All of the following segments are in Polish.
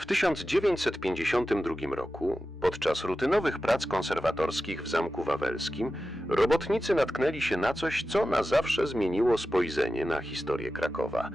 W 1952 roku, podczas rutynowych prac konserwatorskich w Zamku Wawelskim, robotnicy natknęli się na coś, co na zawsze zmieniło spojrzenie na historię Krakowa.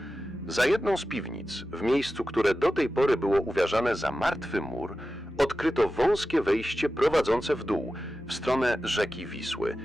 Za jedną z piwnic, w miejscu, które do tej pory było uważane za martwy mur, odkryto wąskie wejście prowadzące w dół, w stronę rzeki Wisły.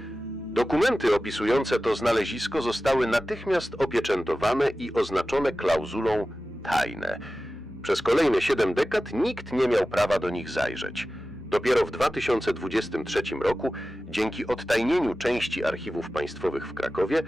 Dokumenty opisujące to znalezisko zostały natychmiast opieczętowane i oznaczone klauzulą tajne. Przez kolejne siedem dekad nikt nie miał prawa do nich zajrzeć. Dopiero w 2023 roku, dzięki odtajnieniu części archiwów państwowych w Krakowie,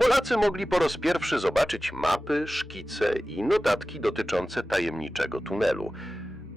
Polacy mogli po raz pierwszy zobaczyć mapy, szkice i notatki dotyczące tajemniczego tunelu.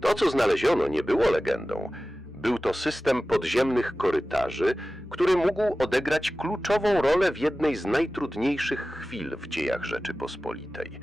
To, co znaleziono, nie było legendą. Był to system podziemnych korytarzy, który mógł odegrać kluczową rolę w jednej z najtrudniejszych chwil w dziejach Rzeczypospolitej.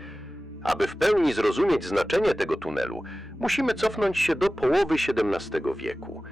Aby w pełni zrozumieć znaczenie tego tunelu, musimy cofnąć się do połowy XVII wieku.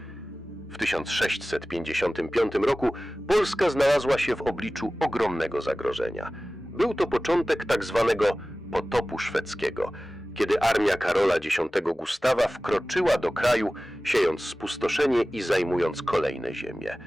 W 1655 roku Polska znalazła się w obliczu ogromnego zagrożenia. Był to początek tak zwanego potopu szwedzkiego, kiedy armia Karola X Gustawa wkroczyła do kraju, siejąc spustoszenie i zajmując kolejne ziemie.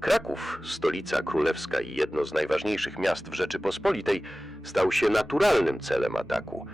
Kraków, stolica królewska i jedno z najważniejszych miast w Rzeczypospolitej, stał się naturalnym celem ataku.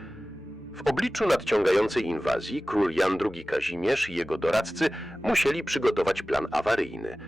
W obliczu nadciągającej inwazji król Jan II Kazimierz i jego doradcy musieli przygotować plan awaryjny.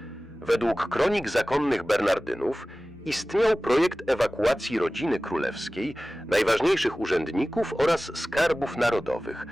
Według kronik zakonnych Bernardynów istniał projekt ewakuacji rodziny królewskiej, najważniejszych urzędników oraz skarbów narodowych.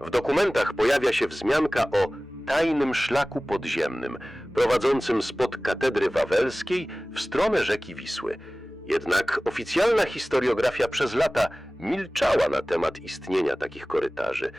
W dokumentach pojawia się wzmianka o tajnym szlaku podziemnym prowadzącym spod katedry wawelskiej w stronę rzeki Wisły. Jednak oficjalna historiografia przez lata milczała na temat istnienia takich korytarzy.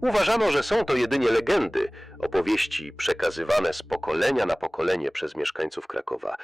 Uważano, że są to jedynie legendy, opowieści przekazywane z pokolenia na pokolenie przez mieszkańców Krakowa.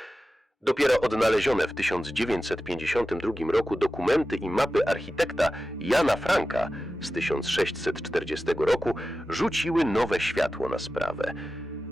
Dopiero odnalezione w 1952 roku dokumenty i mapy architekta Jana Franka z 1640 roku rzuciły nowe światło na sprawę.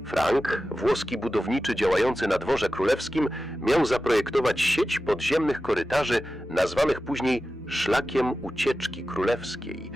Frank, włoski budowniczy działający na dworze królewskim, miał zaprojektować sieć podziemnych korytarzy nazwanych później szlakiem ucieczki królewskiej.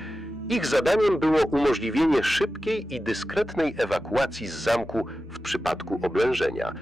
Ich zadaniem było umożliwienie szybkiej i dyskretnej ewakuacji z zamku w przypadku oblężenia.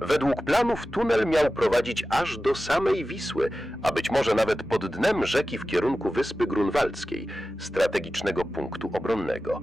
Według planów tunel miał prowadzić aż do samej Wisły, a być może nawet pod dnem rzeki w kierunku Wyspy Grunwaldzkiej, strategicznego punktu obronnego.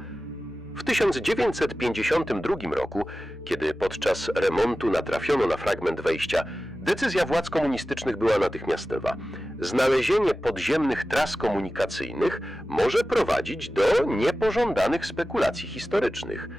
W 1952 roku, kiedy podczas remontu natrafiono na fragment wejścia, decyzja władz komunistycznych była natychmiastowa. Znalezienie podziemnych tras komunikacyjnych może prowadzić do niepożądanych spekulacji historycznych.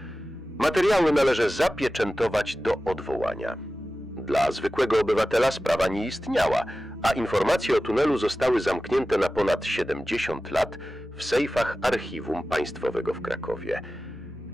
Materiały należy zapieczętować do odwołania. Dla zwykłego obywatela sprawa nie istniała, a informacje o tunelu zostały zamknięte na ponad 70 lat w sejfach Archiwum Państwowego w Krakowie.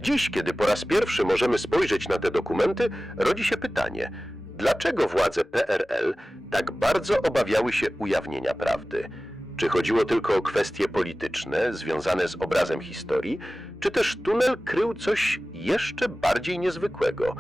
Dziś, kiedy po raz pierwszy możemy spojrzeć na te dokumenty, rodzi się pytanie, dlaczego władze PRL tak bardzo obawiały się ujawnienia prawdy? Czy chodziło tylko o kwestie polityczne związane z obrazem historii, czy też tunel krył coś jeszcze bardziej niezwykłego?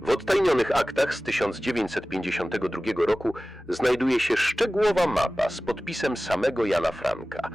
W odtajnionych aktach z 1952 roku znajduje się szczegółowa mapa z podpisem samego Jana Franka.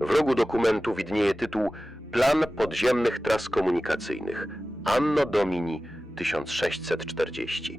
W rogu dokumentu widnieje tytuł Plan podziemnych tras komunikacyjnych Anno Domini 1640.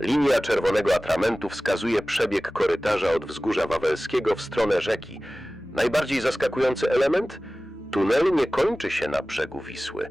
Linia czerwonego atramentu wskazuje przebieg korytarza od wzgórza wawelskiego w stronę rzeki. Najbardziej zaskakujący element? Tunel nie kończy się na brzegu Wisły.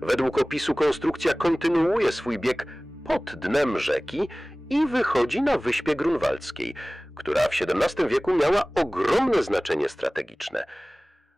Według opisu konstrukcja kontynuuje swój bieg pod dnem rzeki i wychodzi na Wyspie Grunwaldzkiej, która w XVII wieku miała ogromne znaczenie strategiczne.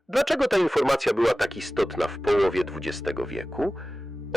Dlaczego ta informacja była tak istotna w połowie XX wieku?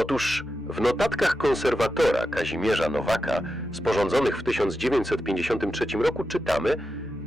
Otóż w notatkach konserwatora Kazimierza Nowaka, sporządzonych w 1953 roku, czytamy: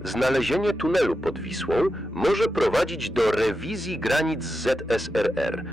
Znalezienie tunelu pod Wisłą może prowadzić do rewizji granic ZSRR.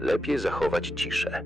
Lepiej zachować ciszę.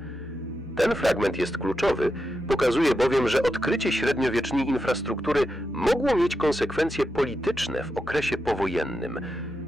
Ten fragment jest kluczowy, pokazuje bowiem, że odkrycie średniowiecznej infrastruktury mogło mieć konsekwencje polityczne w okresie powojennym.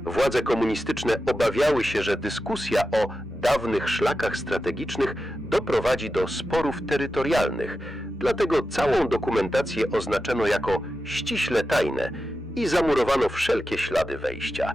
Władze komunistyczne obawiały się, że dyskusja o dawnych szlakach strategicznych doprowadzi do sporów terytorialnych, dlatego całą dokumentację oznaczono jako ściśle tajne i zamurowano wszelkie ślady wejścia.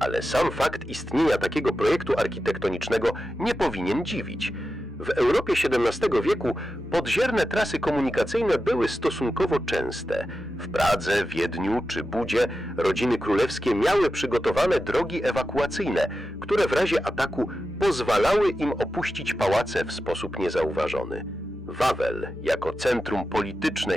Ale sam fakt istnienia takiego projektu architektonicznego nie powinien dziwić. W Europie XVII wieku podziemne trasy komunikacyjne były stosunkowo częste. W Pradze, Wiedniu czy Budzie rodziny królewskie miały przygotowane drogi ewakuacyjne, które w razie ataku pozwalały im opuścić pałace w sposób niezauważony. Wawel, jako centrum polityczne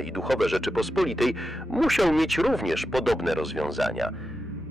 i duchowe Rzeczypospolitej, musiał mieć również podobne rozwiązania.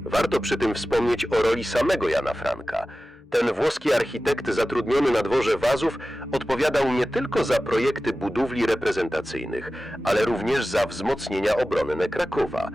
Warto przy tym wspomnieć o roli samego Jana Franka. Ten włoski architekt zatrudniony na dworze Wazów odpowiadał nie tylko za projekty budowli reprezentacyjnych, ale również za wzmocnienia obronne Krakowa.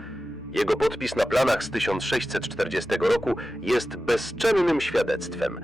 Jego podpis na planach z 1640 roku jest bezcennym świadectwem.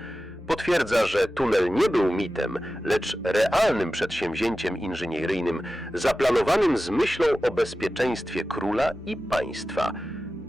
Potwierdza, że tunel nie był mitem, lecz realnym przedsięwzięciem inżynieryjnym zaplanowanym z myślą o bezpieczeństwie króla i państwa.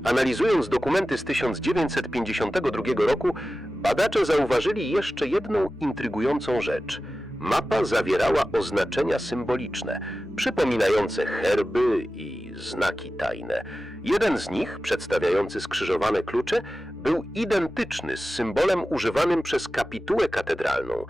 Analizując dokumenty z 1952 roku, badacze zauważyli jeszcze jedną intrygującą rzecz. Mapa zawierała oznaczenia symboliczne, przypominające herby i znaki tajne. Jeden z nich, przedstawiający skrzyżowane klucze, był identyczny z symbolem używanym przez kapitułę katedralną.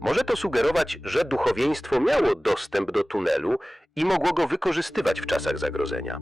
Może to sugerować, że duchowieństwo miało dostęp do tunelu i mogło go wykorzystywać w czasach zagrożenia.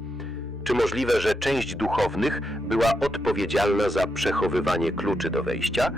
Czy możliwe, że część duchownych była odpowiedzialna za przechowywanie kluczy do wejścia?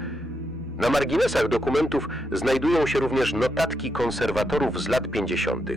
Na marginesach dokumentów znajdują się również notatki konserwatorów z lat 50.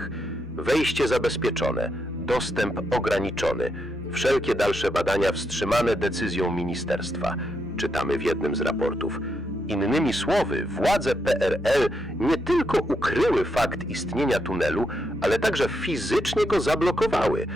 Wejście zabezpieczone, dostęp ograniczony, wszelkie dalsze badania wstrzymane decyzją ministerstwa. Czytamy w jednym z raportów. Innymi słowy, władze PRL nie tylko ukryły fakt istnienia tunelu, ale także fizycznie go zablokowały.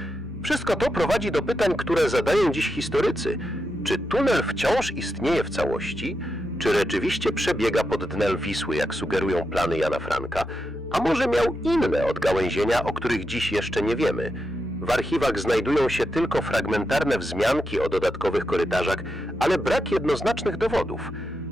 Wszystko to prowadzi do pytań, które zadają dziś historycy. Czy tunel wciąż istnieje w całości? Czy rzeczywiście przebiega pod dnem Wisły, jak sugerują plany Jana Franka? A może miał inne odgałęzienia, o których dziś jeszcze nie wiemy? W archiwach znajdują się tylko fragmentarne wzmianki o dodatkowych korytarzach, ale brak jednoznacznych dowodów.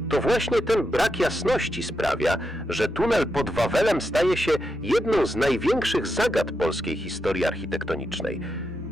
To właśnie ten brak jasności sprawia, że tunel pod Wawelem staje się jedną z największych zagad polskiej historii architektonicznej.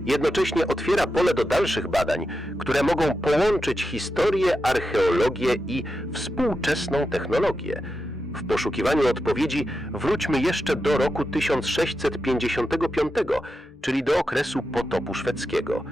Jednocześnie otwiera pole do dalszych badań, które mogą połączyć historię, archeologię i współczesną technologię. W poszukiwaniu odpowiedzi wróćmy jeszcze do roku 1655, czyli do okresu potopu szwedzkiego.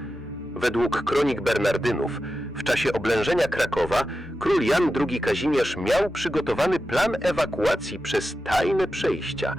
Według kronik Bernardynów, w czasie oblężenia Krakowa, król Jan II Kazimierz miał przygotowany plan ewakuacji przez tajne przejścia.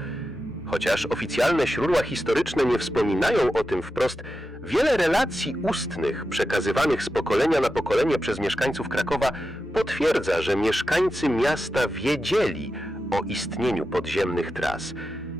Chociaż oficjalne źródła historyczne nie wspominają o tym wprost, wiele relacji ustnych przekazywanych z pokolenia na pokolenie przez mieszkańców Krakowa potwierdza, że mieszkańcy miasta wiedzieli o istnieniu podziemnych tras.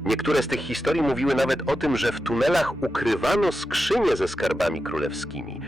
Niektóre z tych historii mówiły nawet o tym, że w tunelach ukrywano skrzynie ze skarbami królewskimi.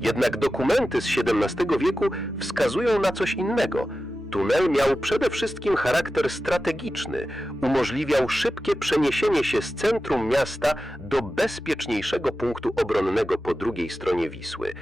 Jednak dokumenty z XVII wieku wskazują na coś innego. Tunel miał przede wszystkim charakter strategiczny, umożliwiał szybkie przeniesienie się z centrum miasta do bezpieczniejszego punktu obronnego po drugiej stronie Wisły.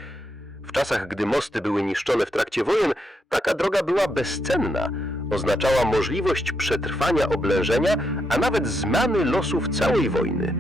W czasach, gdy mosty były niszczone w trakcie wojen, taka droga była bezcenna. Oznaczała możliwość przetrwania oblężenia, a nawet zmiany losów całej wojny.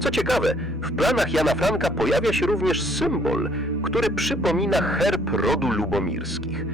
Co ciekawe, w planach Jana Franka pojawia się również symbol, który przypomina herb rodu lubomirskich.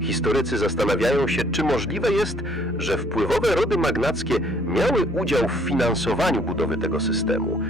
Historycy zastanawiają się, czy możliwe jest, że wpływowe rody magnackie miały udział w finansowaniu budowy tego systemu.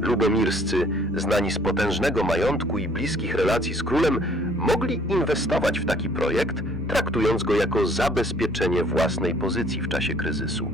Lubomirscy, znani z potężnego majątku i bliskich relacji z królem, mogli inwestować w taki projekt, traktując go jako zabezpieczenie własnej pozycji w czasie kryzysu.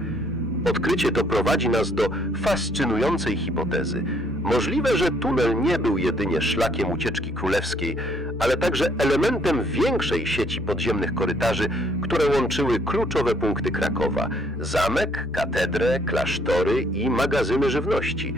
Odkrycie to prowadzi nas do fascynującej hipotezy. Możliwe, że tunel nie był jedynie szlakiem ucieczki królewskiej, ale także elementem większej sieci podziemnych korytarzy, które łączyły kluczowe punkty Krakowa: zamek, katedrę, klasztory i magazyny żywności.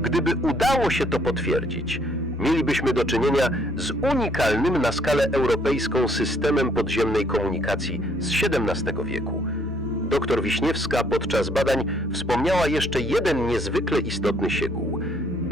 Gdyby udało się to potwierdzić, mielibyśmy do czynienia z unikalnym na skalę europejską systemem podziemnej komunikacji z XVII wieku. Doktor Wiśniewska podczas badań wspomniała jeszcze jeden niezwykle istotny siegół.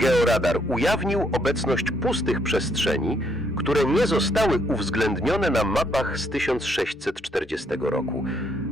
Georadar ujawnił obecność pustych przestrzeni, które nie zostały uwzględnione na mapach z 1640 roku.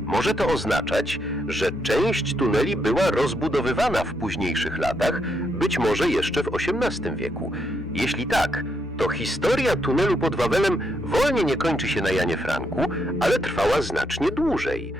Może to oznaczać, że część tuneli była rozbudowywana w późniejszych latach, być może jeszcze w XVIII wieku. Jeśli tak, to historia tunelu pod Wawelem wolnie nie kończy się na Janie Franku, ale trwała znacznie dłużej.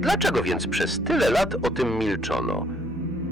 Dlaczego więc przez tyle lat o tym milczono?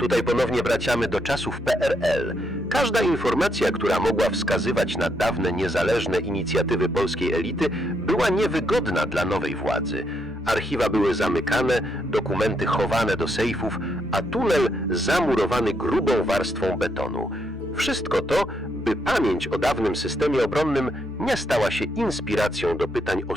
Tutaj ponownie wracamy do czasów PRL. Każda informacja, która mogła wskazywać na dawne niezależne inicjatywy polskiej elity, była niewygodna dla nowej władzy. Archiwa były zamykane, dokumenty chowane do sejfów, a tunel zamurowany grubą warstwą betonu. Wszystko to, by pamięć o dawnym systemie obronnym nie stała się inspiracją do pytań o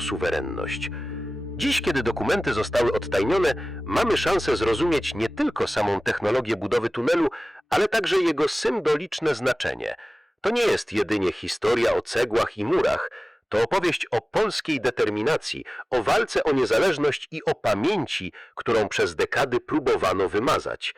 suwerenność. Dziś, kiedy dokumenty zostały odtajnione, mamy szansę zrozumieć nie tylko samą technologię budowy tunelu, ale także jego symboliczne znaczenie. To nie jest jedynie historia o cegłach i murach, to opowieść o polskiej determinacji, o walce o niezależność i o pamięci, którą przez dekady próbowano wymazać.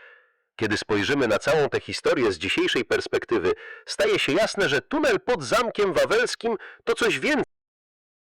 Kiedy spojrzymy na całą tę historię z dzisiejszej perspektywy, staje się jasne, że tunel pod Zamkiem Wawelskim to coś więcej